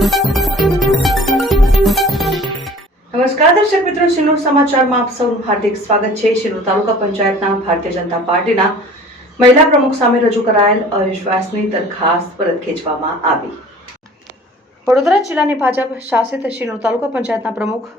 નમસ્કાર, દર્શક મિત્રો શિનોર સમાચારમાં આપ સૌનું હાર્દિક સ્વાગત છે. શિનોર તાલુકા પંચાયતના ભારતીય જનતા પાર્ટીના મહિલા પ્રમુખ સામે રજૂ કરાયેલ અવિશ્વાસની દરખાસ્ત પરત ખેંચવામાં આવી. વડોદરા જિલ્લાની ભાજપ શાસિત શિનોર તાલુકા પંચાયતના પ્રમુખ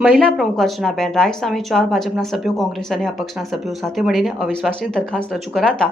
મહિલા પ્રમુખ અર્ચનાબેન રાય સામે ચાર ભાજપના સભ્યો, કોંગ્રેસ અને અપક્ષના સભ્યો સાથે મળીને અવિશ્વાસની દરખાસ્ત રજૂ કરાતા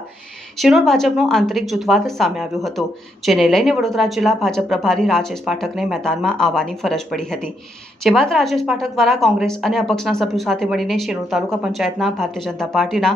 શિરોર ભાજપનો આંતરિક જૂથવાદ સામે આવ્યો હતો, જેને લઈને વડોદરા જિલ્લા ભાજપ પ્રભારી રાજેશ પાઠકને મેદાનમાં આવવાની ફરજ પડી હતી. જે બાદ રાજેશ પાઠક દ્વારા કોંગ્રેસ અને અપક્ષના સભ્યો સાથે મળીને શિરોર તાલુકા પંચાયતના ભારતીય જનતા પાર્ટીના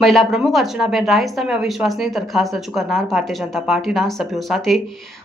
મહિલા પ્રમુખ અર્ચનાબેન રાય સામે અવિશ્વાસની દરખાસ્ત રજૂ કરનાર ભારતીય જનતા પાર્ટીના સભ્યો સાથે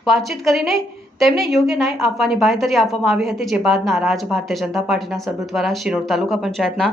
વાતચીત કરીને તેમને યોગ્ય ન્યાય આપવાની બાંયધરી આપવામાં આવી હતી, જે બાદ નારાજ ભારતીય જનતા પાર્ટીના સભ્યો દ્વારા શિરોડ તાલુકા પંચાયતના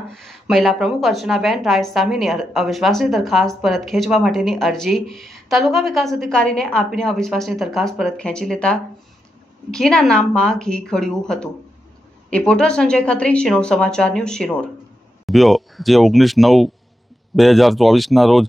મહિલા પ્રમુખ અર્ચનાબેન રાય સામેની અવિશ્વાસની દરખાસ્ત પરત ખેંચવા માટેની અરજી તાલુકા વિકાસ અધિકારીને આપીને અવિશ્વાસની દરખાસ્ત પરત ખેંચી લેતા ઘીના નામમાં ઘી ઘડ્યું હતું. રિપોર્ટર સંજય ખત્રી, શિનોર સમાચાર ન્યૂઝ, શિનોર. જે ઓગણીસ નવ, બે હજાર ચોવીસના રોજ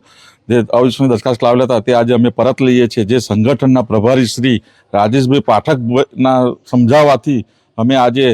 જે અવિશ્વાસની દરખાસ્ત લાવેલા હતા, તે આજે અમે પરત લઈએ છીએ. જે સંગઠનના પ્રભારી શ્રી રાજેશભાઈ પાઠકના સમજાવવાથી અમે આજે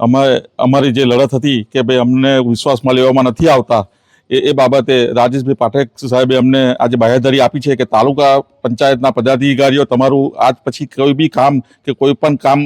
અમે અમારી જે લડત હતી કે ભાઈ અમને વિશ્વાસમાં લેવામાં નથી આવતા, એ એ બાબતે રાજેશભાઈ પાઠક સાહેબે અમને આજે બાહેધરી આપી છે કે તાલુકા પંચાયતના પદાધિકારીઓ તમારું આજ પછી કોઈ બી કામ કે કોઈ પણ કામ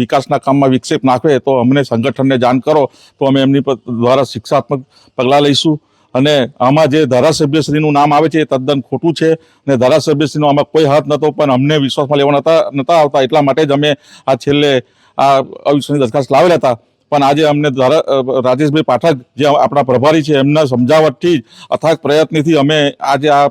વિકાસના કામમાં વિક્ષેપ નાખે તો અમને સંગઠનને જાણ કરો, તો અમે એમની દ્વારા શિક્ષાત્મક પગલાં લઈશું. અને આમાં જે ધારાસભ્યશ્રીનું નામ આવે છે એ તદ્દન ખોટું છે. અને ધારાસભ્યશ્રીનો આમાં કોઈ હાથ નહોતો, પણ અમને વિશ્વાસમાં લેવા નતા નતા આવતા, એટલા માટે જ અમે આ છેલ્લે આ અવિશ્વાસની દરખાસ્ત લાવેલા હતા. પણ આજે અમને ધારા રાજેશભાઈ પાઠક જે આપણા પ્રભારી છે, એમના સમજાવટથી જ અથાગ પ્રયત્નથી અમે આજે આ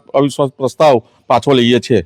અવિશ્વાસ પ્રસ્તાવ પાછો લઈએ છીએ.